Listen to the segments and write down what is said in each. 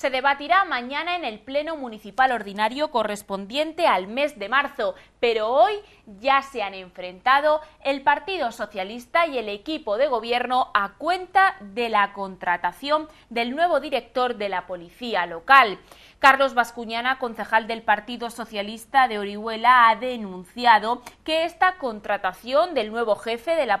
se debatirá mañana en el Pleno Municipal Ordinario correspondiente al mes de marzo, pero hoy ya se han enfrentado el Partido Socialista y el equipo de gobierno a cuenta de la contratación del nuevo director de la Policía Local. Carlos Bascuñana, concejal del Partido Socialista de Orihuela, ha denunciado que esta contratación del nuevo jefe de la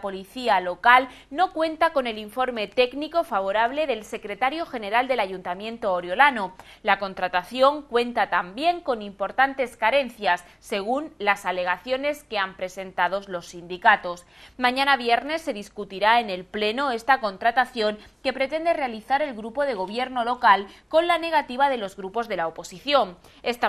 Policía Local no cuenta con el informe técnico favorable del secretario general del Ayuntamiento Oriolano. La contratación cuenta también con importantes carencias, según las alegaciones que han presentado los sindicatos. Mañana viernes se discutirá en el Pleno esta contratación que pretende realizar el grupo de gobierno local con la negativa de los grupos de la oposición. Esta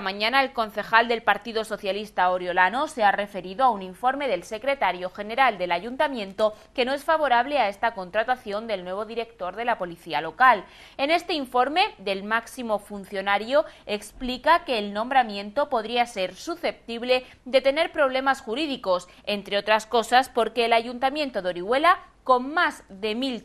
mañana el concejal del Partido Socialista Oriolano se ha referido a un informe del secretario general del ayuntamiento que no es favorable a esta contratación del nuevo director de la policía local. En este informe del máximo funcionario explica que el nombramiento podría ser susceptible de tener problemas jurídicos, entre otras cosas porque el ayuntamiento de Orihuela con más de mil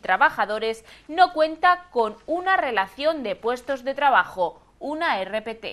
trabajadores, no cuenta con una relación de puestos de trabajo una RPT.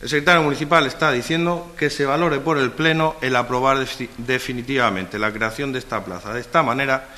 El secretario municipal está diciendo que se valore por el Pleno el aprobar definitivamente la creación de esta plaza de esta manera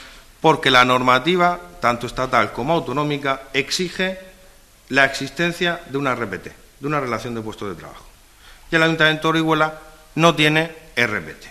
porque la normativa, tanto estatal como autonómica, exige la existencia de una RPT, de una relación de puestos de trabajo. Y el Ayuntamiento de Orihuela no tiene RPT.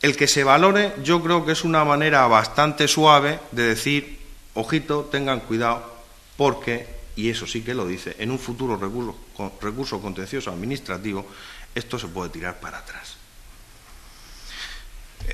El que se valore yo creo que es una manera bastante suave de decir, ojito, tengan cuidado, porque y eso sí que lo dice, en un futuro recurso, contencioso administrativo, esto se puede tirar para atrás.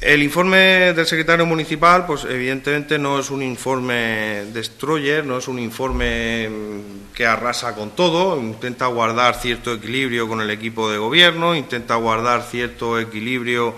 El informe del secretario municipal, pues evidentemente no es un informe destroyer, no es un informe mm, que arrasa con todo, intenta guardar cierto equilibrio con el equipo de gobierno, intenta guardar cierto equilibrio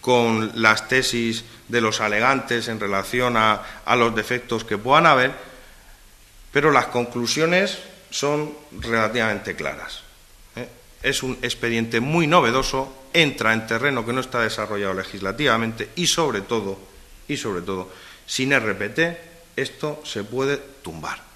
con las tesis de los alegantes en relación a los defectos que puedan haber, pero las conclusiones son relativamente claras. ¿eh? Es un expediente muy novedoso, entra en terreno que no está desarrollado legislativamente y sobre todo, y sobre todo, sin RPT, esto se puede tumbar.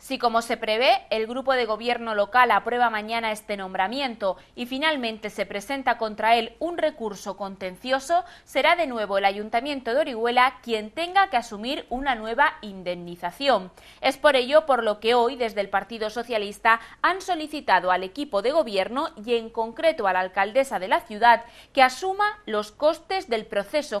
Si, como se prevé, el grupo de gobierno local aprueba mañana este nombramiento y finalmente se presenta contra él un recurso contencioso, será de nuevo el Ayuntamiento de Orihuela quien tenga que asumir una nueva indemnización. Es por ello por lo que hoy, desde el Partido Socialista, han solicitado al equipo de gobierno y en concreto a la alcaldesa de la ciudad que asuma los costes del proceso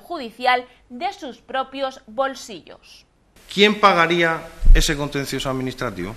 judicial de sus propios bolsillos. ¿Quién pagaría ese contencioso administrativo?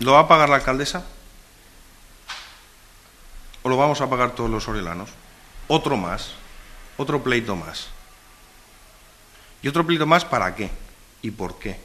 ¿Lo va a pagar la alcaldesa? ¿O lo vamos a pagar todos los orelanos? Otro más, otro pleito más. ¿Y otro pleito más para qué? ¿Y por qué?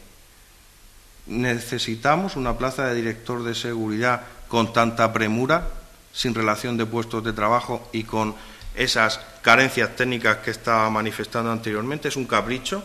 ¿Necesitamos una plaza de director de seguridad con tanta premura, sin relación de puestos de trabajo y con esas carencias técnicas que estaba manifestando anteriormente? ¿Es un capricho?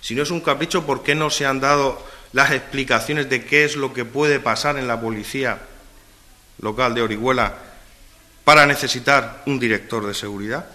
Si no es un capricho, ¿por qué no se han dado las explicaciones de qué es lo que puede pasar en la policía local de Orihuela para necesitar un director de seguridad?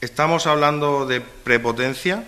Estamos hablando de prepotencia,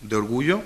de orgullo,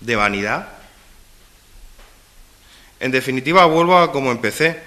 de vanidad. En definitiva, vuelvo a como empecé.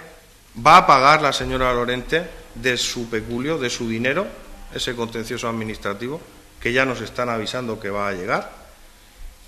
¿Va a pagar la señora Lorente de su peculio, de su dinero, ese contencioso administrativo? Que ya nos están avisando que va a llegar,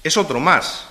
es otro más.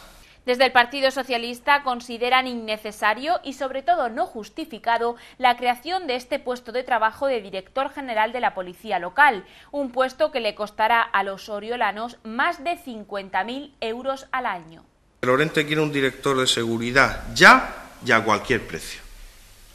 Desde el Partido Socialista consideran innecesario y sobre todo no justificado la creación de este puesto de trabajo de director general de la Policía Local, un puesto que le costará a los oriolanos más de 50.000 euros al año. Lorente quiere un director de seguridad ya y a cualquier precio.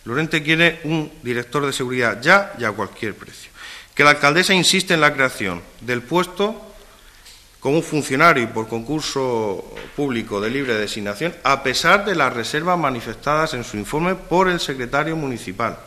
Lorente quiere un director de seguridad ya y a cualquier precio que la alcaldesa insiste en la creación del puesto como un funcionario y por concurso público de libre designación, a pesar de las reservas manifestadas en su informe por el secretario municipal.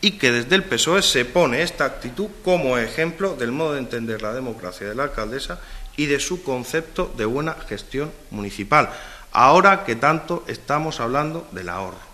Y que desde el PSOE se pone esta actitud como ejemplo del modo de entender la democracia de la alcaldesa y de su concepto de buena gestión municipal, ahora que tanto estamos hablando del ahorro.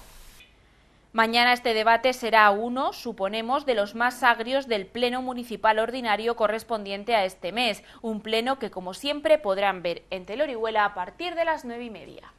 Mañana este debate será uno, suponemos, de los más agrios del Pleno Municipal Ordinario correspondiente a este mes, un pleno que, como siempre, podrán ver en Telorihuela a partir de las nueve y media.